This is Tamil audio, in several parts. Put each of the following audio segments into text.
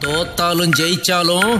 தோத்தாலும் ஜெயிச்சாலும்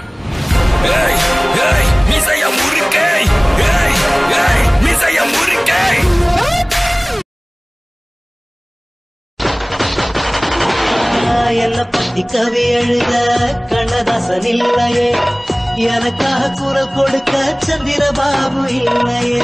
என்ன பத்தி கவி எழுத கண்ணதாசன் இல்லையே எனக்காக குரல் கொடுக்க சந்திரபாபு இல்லையே.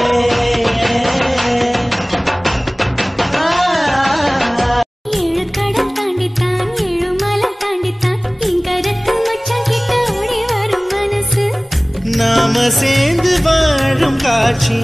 நாம சேர்ந்து வாழும் காட்சி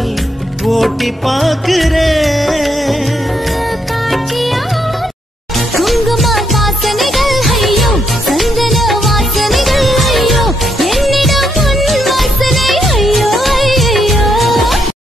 ஓட்டி பார்க்கிறேன்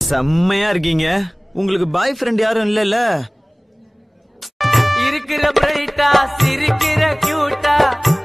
செம்மையா இருக்கீங்க. உங்களுக்கு பாய் ஃப்ரெண்ட் யாரும் இல்லல்ல? இருக்கிற பிரைட்டா சிரிக்கிற கியூட்டா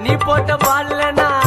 நீ போட்ட பால்ல நான்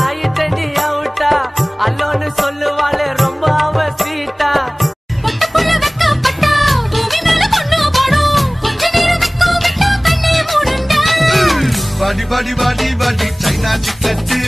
வாடி வாடி வாடி வாடி சைனா சிக்கெட்டு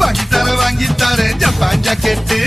வாங்கி தர வாங்கி தர Japan jacket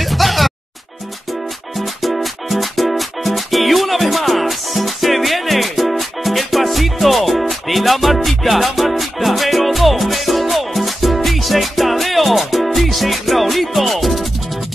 Y una vez más, se viene el pasito de la Martita. Número 2. DJ Tadeo. DJ Raulito.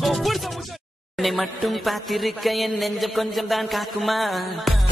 Con fuerza muchachos. என்னை மட்டும் பார்த்திருக்க என் நெஞ்சம் கொஞ்சம் தான் காக்குமா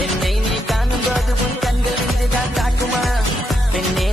என்னை நீ காணும் போது உன் கண்கள் இங்குதான் காக்குமா பெண்ணே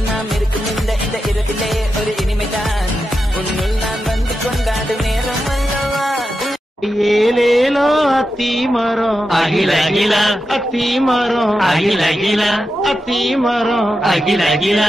ஏலேலோ அத்தி மரம். அகில அகில. அத்தி மரம். அகில அகில. அத்தி மரம். அகில அகில.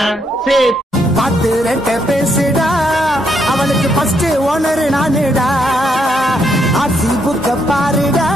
சே பார்த்து ரெட்ட பேசுடா. அவனுக்கு ஃபர்ஸ்ட் ஓனர் நானுடா. ஆர்சி புக்க பாருடா.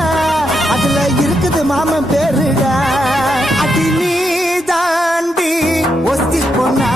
அதுல இருக்குது மாமன் பேருடா. அடி நீ தாண்டி ஒஸ்தி பொண்ணா.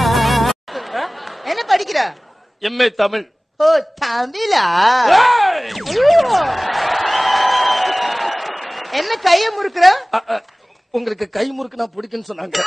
என்ன படிக்கிற? எம்ஏ தமிழ். ஓ தமிழா? என்ன கைய முறுக்குற? உங்களுக்கு கை முறுக்குனா பிடிக்குன்னு சொன்னாங்க.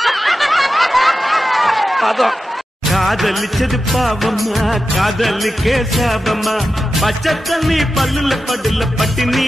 அதான். காதலிச்சது பாவம்மா காதலுக்கே சாபம்மா பச்சை தண்ணி பல்லுல படுல பட்டினி.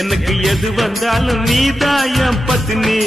எனக்கு எது வந்தாலும் நீ தாயம் பத்தினி.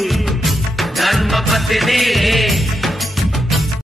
தர்ம பத்தினி.